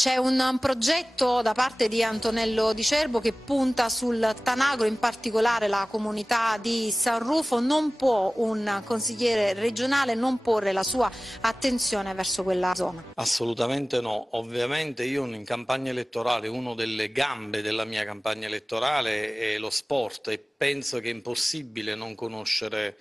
C'è un progetto da parte di Antonello Di Cerbo che punta sul Tanagro, in particolare la comunità di San Rufo. Non può un consigliere regionale non porre la sua attenzione verso quella zona? Assolutamente no. Ovviamente io in campagna elettorale, una delle gambe della mia campagna elettorale è lo sport e penso che è impossibile non conoscere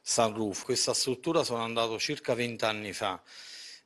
San Rufo. Questa struttura sono andato circa vent'anni fa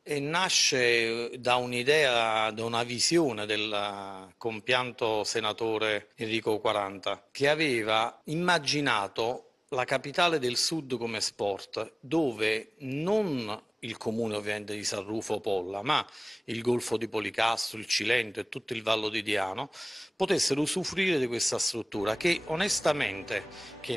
e nasce da un'idea, da una visione del compianto senatore Enrico 40 che aveva immaginato la capitale del sud come sport, dove non il comune ovviamente di San Rufo Polla, ma il Golfo di Policastro, il Cilento e tutto il Vallo di Diano potessero usufruire di questa struttura che onestamente, che è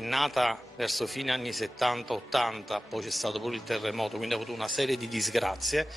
nata verso fine anni 70-80, poi c'è stato pure il terremoto, quindi ha avuto una serie di disgrazie,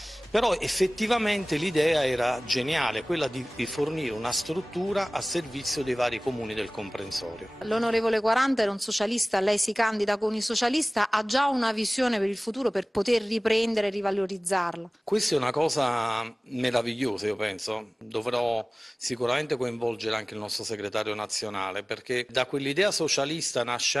però effettivamente l'idea era geniale, quella di, fornire una struttura a servizio dei vari comuni del comprensorio. L'onorevole 40 era un socialista, lei si candida con i socialisti, ha già una visione per il futuro per poter riprendere e rivalorizzarla? Questa è una cosa meravigliosa io penso, dovrò sicuramente coinvolgere anche il nostro segretario nazionale perché da quell'idea socialista nasce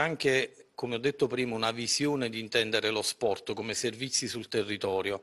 anche come ho detto prima, una visione di intendere lo sport come servizi sul territorio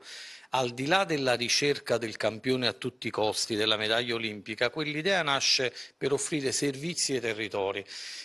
al di là della ricerca del campione a tutti i costi, della medaglia olimpica, quell'idea nasce per offrire servizi ai territori.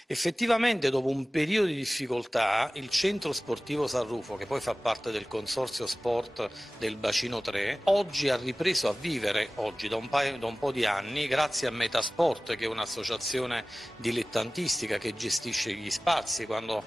Effettivamente dopo un periodo di difficoltà il centro sportivo San Rufo, che poi fa parte del consorzio sport del Bacino 3, oggi ha ripreso a vivere, oggi da un, paio, da un po' di anni, grazie a Metasport che è un'associazione dilettantistica che gestisce gli spazi. Quando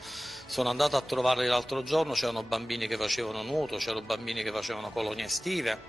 sono andato a trovarli l'altro giorno, c'erano bambini che facevano nuoto, c'erano bambini che facevano colonie estive,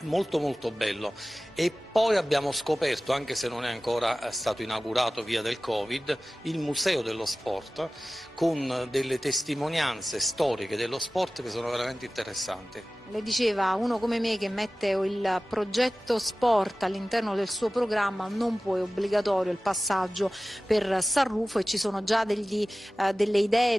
molto molto bello e poi abbiamo scoperto, anche se non è ancora eh, stato inaugurato via del Covid, il Museo dello Sport con delle testimonianze storiche dello sport che sono veramente interessanti. Le diceva uno come me che mette il progetto sport all'interno del suo programma non può, è obbligatorio il passaggio per San Rufo e ci sono già degli, eh, delle idee,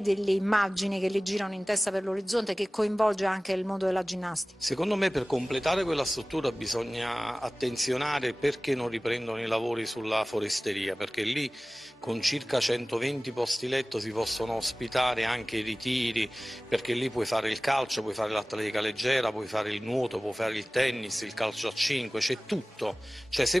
delle immagini che le girano in testa per l'orizzonte che coinvolge anche il mondo della ginnastica. Secondo me per completare quella struttura bisogna attenzionare perché non riprendono i lavori sulla foresteria perché lì con circa 120 posti letto si possono ospitare anche i ritiri perché lì puoi fare il calcio, puoi fare l'atletica leggera, puoi fare il nuoto, puoi fare il tennis, il calcio a 5, c'è tutto. Cioè se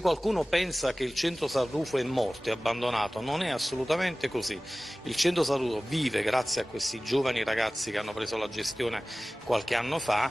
qualcuno pensa che il centro San Rufo è morto, è abbandonato, non è assolutamente così. Il centro San Rufo vive grazie a questi giovani ragazzi che hanno preso la gestione qualche anno fa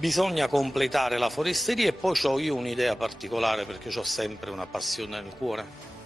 Bisogna completare la foresteria e poi ho io un'idea particolare perché ho sempre una passione nel cuore.